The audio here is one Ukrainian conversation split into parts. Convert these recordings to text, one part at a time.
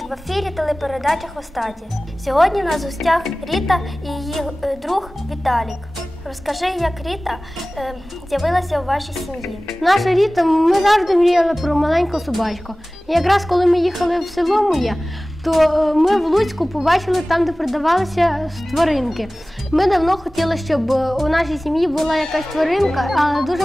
В ефірі телепередача Хвостаті. Сьогодні у нас гостях Ріта і її е, друг Віталік. Розкажи, як Ріта е, з'явилася у вашій сім'ї. Наша Ріта, ми завжди мріяли про маленьку собачку. Якраз коли ми їхали в село моє, то е, ми в Луцьку побачили там, де продавалися тваринки. Ми давно хотіли, щоб е, у нашій сім'ї була якась тваринка, але дуже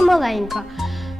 маленька.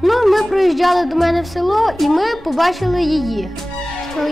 Ну, ми приїжджали до мене в село і ми побачили її.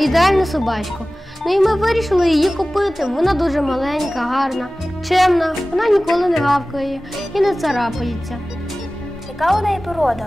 Ідеальну собачку. Ну і ми вирішили її купити. Вона дуже маленька, гарна, чемна, вона ніколи не гавкає і не царапається. Яка у неї порода?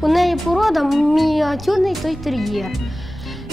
У неї порода мініатюрний той тер'єр.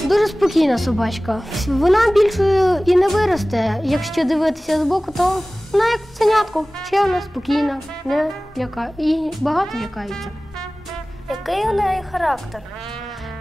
Дуже спокійна собачка. Вона більше і не виросте. Якщо дивитися збоку, то вона як ценятко, чемна, спокійна, не лякає і багато лякається. Який у неї характер?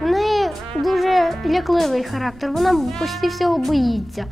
В неї дуже лякливий характер, вона почти всього боїться.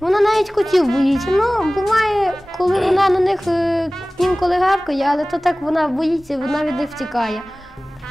Вона навіть котів боїться. Ну, буває, коли вона на них е, інколи гавкає, але то так вона боїться, вона від них втікає.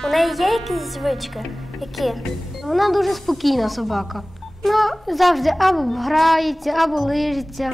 У неї є якісь звички? Які? Вона дуже спокійна собака. Ну, завжди або грається, або лижиться,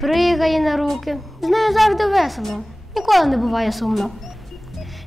пригає на руки. З нею завжди весело. Ніколи не буває сумно.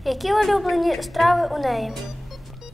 Які улюблені страви у неї?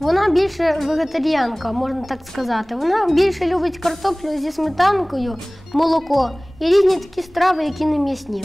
Вона більше вегетаріанка, можна так сказати. Вона більше любить картоплю зі сметанкою, молоко і різні такі страви, які не м'ясні.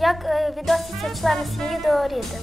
Як е, відносяться члени сім'ї до Ріти?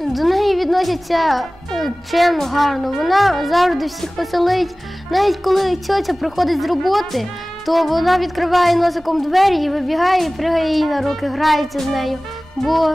До неї відносяться е, чемно, гарно. Вона завжди всіх веселить. Навіть коли тьотя приходить з роботи, то вона відкриває носиком двері і вибігає, і пригає їй на руки, грається з нею. Бо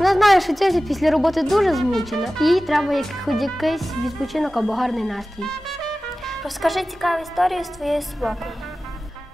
вона знає, що тьотя після роботи дуже змучена, і їй треба хоч якийсь відпочинок або гарний настрій. Розкажи цікаву історію з твоєю собакою.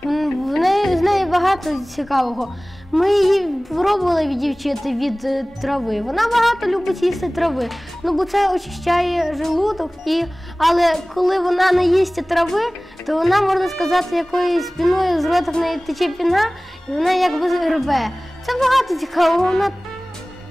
В неї, з нею багато цікавого. Ми її пробували відівчити від е, трави. Вона багато любить їсти трави. Ну бо це очищає желудок. І... Але коли вона не їсть трави, то вона, можна сказати, якоюсь піною з рота в неї тече піна, і вона якби рве. Це багато цікавого. Вона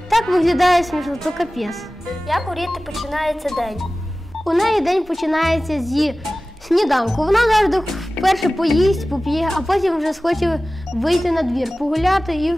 так виглядає смішно, то капець. Як у Ріти починається день? У неї день починається зі сніданку. Вона завжди вперше поїсть, поп'є, а потім вже схоче вийти на двір, погуляти і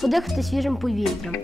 подихати свіжим повітрям.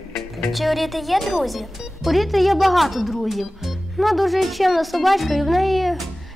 Чи у Ріти є друзі? У Ріти є багато друзів. Вона дуже чемна собачка, і в неї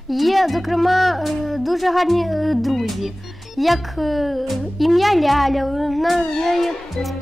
є, зокрема, е, дуже гарні е, друзі. Як е, ім'я Ляля, вона,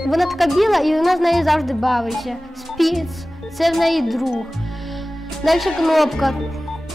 вона така біла і вона з нею завжди бавиться. Спіц, це в неї друг. Далі кнопка,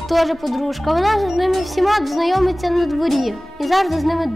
теж подружка. Вона з ними всіма знайомиться на дворі і завжди з ними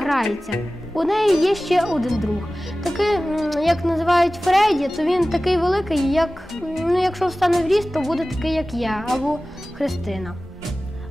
грається. У неї є ще один друг. Такий, як називають Фредді, то він такий великий, як ну, якщо встане в ріст, то буде такий, як я, або Христина.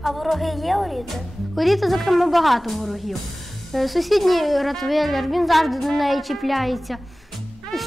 А вороги є у Ріти? У Ріти, зокрема, багато ворогів. Е, Сусідній ротвейлер, він завжди до неї чіпляється.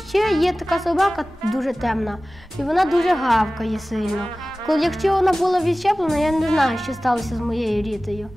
Ще є така собака дуже темна, і вона дуже гавкає сильно. Коли якщо вона була відчеплена, я не знаю, що сталося з моєю рітою.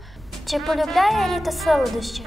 Чи полюбляє Ріта солодощі?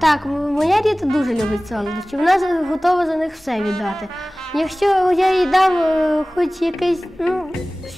Так, моя Ріта дуже любить солодощі. Вона готова за них все віддати. Якщо я їй дам е, хоч якесь ну,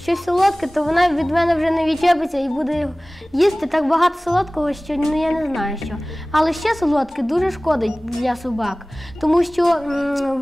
щось солодке, то вона від мене вже не відчепиться і буде їсти так багато солодкого, що ну, я не знаю що. Але ще солодке дуже шкодить для собак, тому що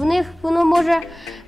в них воно може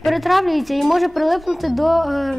перетравлюється і може прилипнути до е,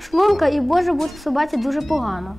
шлунка, і може бути собаці дуже погано.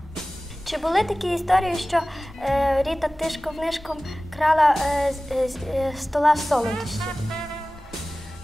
Чи були такі історії, що е, Ріта тишком-нишком крала е, е, з е, стола солодощі?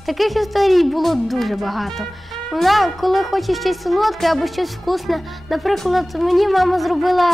Таких історій було дуже багато. Вона, коли хоче щось солодке або щось вкусне, наприклад, мені мама зробила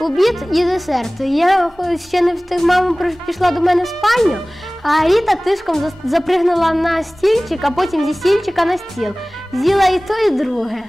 обід і десерт. Я ще не встиг, мама пішла до мене в спальню, а Ріта тишком запригнула на стільчик, а потім зі стільчика на стіл. З'їла і то, і друге.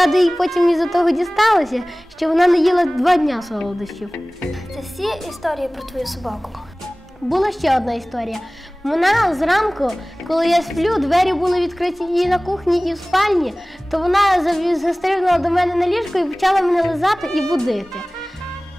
Правда, їй потім із-за того дісталося, що вона не їла два дня солодощів. Це всі історії про твою собаку. Була ще одна історія. Вона зранку, коли я сплю, двері були відкриті і на кухні, і в спальні, то вона застрибнула до мене на ліжко і почала мене лизати і будити.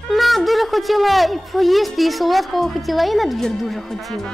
Вона дуже хотіла і поїсти, і солодкого хотіла, і на двір дуже хотіла.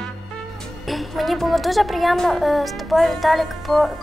Мені було дуже приємно е, з тобою, Віталік,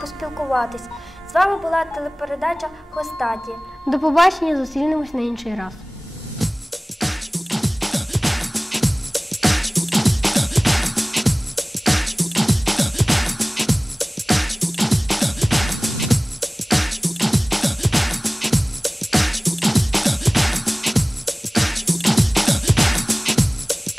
поспілкуватись. З вами була телепередача Хостаті. До побачення, зустрінемось на інший раз.